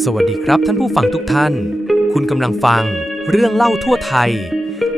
สวัสดีครับท่านผู้ฟังทุกท่าน คุณกำลังฟัง เรื่องเล่าทั่วไทย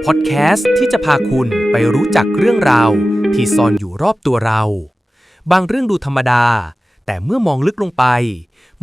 พอดแคสต์ที่จะพาคุณไปรู้จักเรื่องราว ที่ซ่อนอยู่รอบตัวเรา บางเรื่องดูธรรมดา แต่เมื่อมองลึกลงไป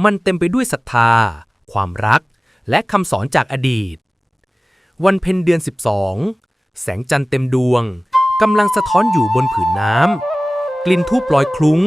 มันเต็มไปด้วยศรัทธา ความรัก และคำสอนจากอดีต วันเพ็ญเดือน 12 แสงจันทร์เต็มดวงกำลังสะท้อนอยู่บนผืนน้ำกลิ่นทูบลอยคลุ้ง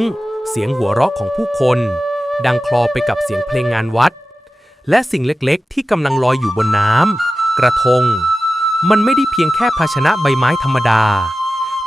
เสียงหัวเราะของผู้คน ดังคลอไปกับเสียงเพลงงานวัด และสิ่งเล็กๆ ที่กำลังลอยอยู่บนน้ำกระทง มันไม่ได้เพียงแค่ภาชนะใบไม้ธรรมดา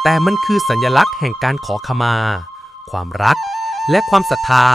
แต่มันคือสัญลักษณ์แห่งการขอขมา ความรัก และความศรัทธา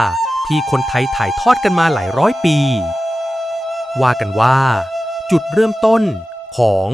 ที่คนไทยถ่ายทอดกันมาหลายร้อยปี ว่ากันว่า จุดเริ่มต้นของ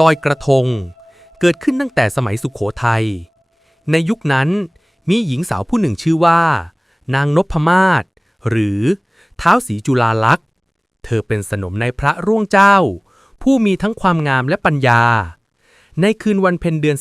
ลอยกระทง เกิดขึ้นตั้งแต่สมัยสุขโขทัย ในยุคนั้นมีหญิงสาวผู้หนึ่งชื่อว่า นางนพมาศ หรือเท้าสีจุลาลักษณ์เธอเป็นสนมในพระร่วงเจ้า ผู้มีทั้งความงามและปัญญา ในคืนวันเพ็ญเดือน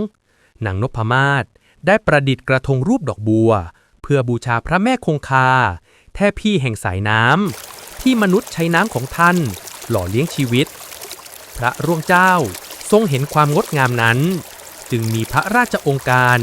12นางนพมาศได้ประดิษฐ์กระทงรูปดอกบัว เพื่อบูชาพระแม่คงคา แท่พี่แห่งสายน้ำที่มนุษย์ใช้น้ำของท่าน หล่อเลี้ยงชีวิต พระร่วงเจ้าทรงเห็นความงดงามนั้น จึงมีพระราชองค์การ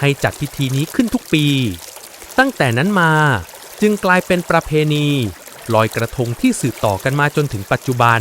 ให้จัดพิธีนี้ขึ้นทุกปี ตั้งแต่นั้นมา จึงกลายเป็นประเพณี ลอยกระทงที่สืบต่อกันมาจนถึงปัจจุบัน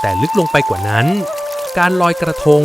แต่ลึกลงไปกว่านั้น การลอยกระทง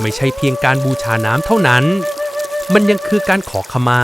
ไม่ใช่เพียงการบูชาน้ำเท่านั้น มันยังคือการขอขมา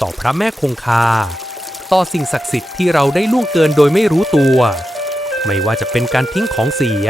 ต่อพระแม่คงคา ต่อสิ่งศักดิ์สิทธิ์ที่เราได้ล่วงเกินโดยไม่รู้ตัว ไม่ว่าจะเป็นการทิ้งของเสีย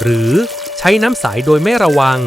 หรือใช้น้ำสายโดยไม่ระวัง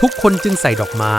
ทุกคนจึงใส่ดอกไม้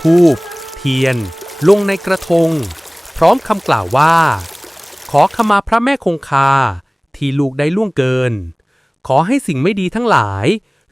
ทูบ เทียน ลงในกระทง พร้อมคำกล่าวว่า ขอขมาพระแม่คงคา ที่ลูกได้ล่วงเกิน ขอให้สิ่งไม่ดีทั้งหลาย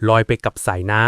ลอยไปกับสายน้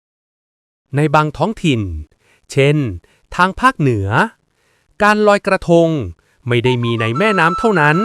ำในบางท้องถิ่น เช่น ทางภาคเหนือ การลอยกระทงไม่ได้มีในแม่น้ำเท่านั้น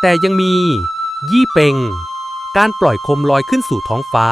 แต่ยังมี ยี่เปงการปล่อยคมลอยขึ้นสู่ท้องฟ้า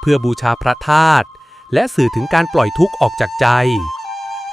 เพื่อบูชาพระธาตุและสื่อถึงการปล่อยทุกข์ออกจากใจ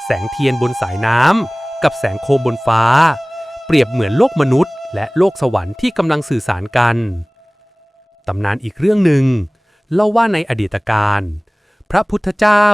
แสงเทียนบนสายน้ำ กับแสงโคมบนฟ้า เปรียบเหมือนโลกมนุษย์ และโลกสวรรค์ที่กำลังสื่อสารกัน ตำนานอีกเรื่องหนึ่งเล่าว่าในอดีตการ พระพุทธเจ้า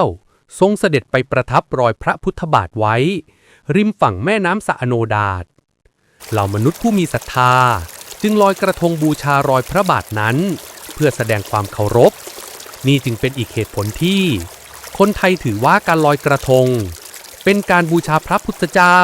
ทรงเสด็จไปประทับรอยพระพุทธบาทไว้ ริมฝั่งแม่น้ำสะอโนดาตเหล่ามนุษย์ผู้มีศรัทธา จึงลอยกระทงบูชารอยพระบาทนั้น เพื่อแสดงความเคารพ นี่จึงเป็นอีกเหตุผลที่ คนไทยถือว่าการลอยกระทง เป็นการบูชาพระพุทธเจ้า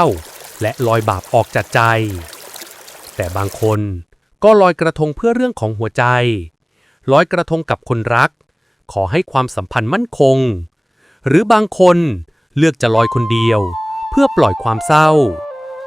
และลอยบาปออกจากใจ แต่บางคนก็ลอยกระทงเพื่อเรื่องของหัวใจ ลอยกระทงกับคนรัก ขอให้ความสัมพันธ์มั่นคง หรือบางคนเลือกจะลอยคนเดียว เพื่อปล่อยความเศร้า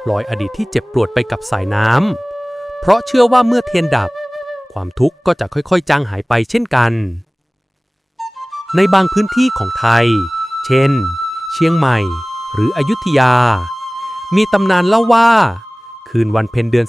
ลอยอดีตที่เจ็บปวดไปกับสายน้ำเพราะเชื่อว่าเมื่อเทียนดับ ความทุกข์ก็จะค่อยๆ จางหายไปเช่นกัน ในบางพื้นที่ของไทย เช่น เชียงใหม่ หรืออยุธยา มีตำนานเล่าว่า คืนวันเพ็ญเดือน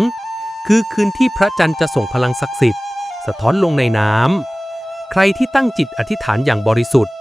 12 คือคืนที่พระจันทร์จะส่งพลังศักดิ์สิทธิ์ สะท้อนลงในน้ำใครที่ตั้งจิตอธิษฐานอย่างบริสุทธิ์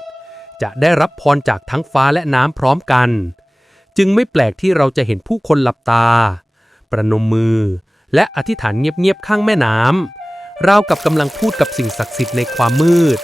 จะได้รับพรจากทั้งฟ้าและน้ำพร้อมกัน จึงไม่แปลกที่เราจะเห็นผู้คนหลับตา ประนมมือ และอธิษฐานเงียบๆข้างแม่น้ำราวกับกำลังพูดกับสิ่งศักดิ์สิทธิ์ในความมืด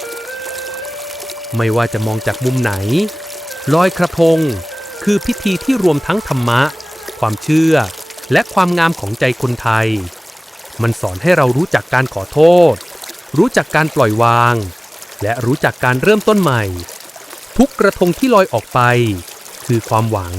ไม่ว่าจะมองจากมุมไหน ลอยกระทง คือพิธีที่รวมทั้งธรรมะ ความเชื่อ และความงามของใจคนไทย มันสอนให้เรารู้จักการขอโทษ รู้จักการปล่อยวาง และรู้จักการเริ่มต้นใหม่ ทุกกระทงที่ลอยออกไป คือความหวัง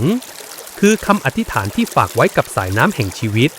คือคำอธิษฐานที่ฝากไว้กับสายน้ำแห่งชีวิต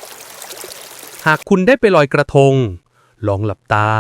หากคุณได้ไปลอยกระทง ลองหลับตา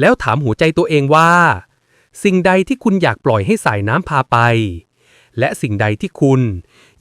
แล้วถามหัวใจตัวเองว่า สิ่งใดที่คุณอยากปล่อยให้สายน้ำพาไป และสิ่งใดที่คุณ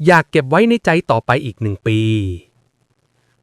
อยากเก็บไว้ในใจต่อไปอีกหนึ่งปี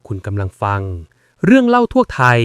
คุณกำลังฟัง เรื่องเล่าทั่วไทย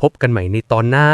พบกันใหม่ในตอนหน้า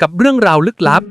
กับเรื่องราวลึกลับ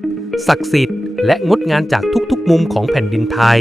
ศักดิ์สิทธิ์ และงดงานจากทุกๆมุมของแผ่นดินไทย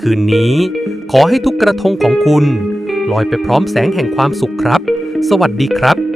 คืนนี้ขอให้ทุกกระทงของคุณ ลอยไปพร้อมแสงแห่งความสุขครับ สวัสดีครับ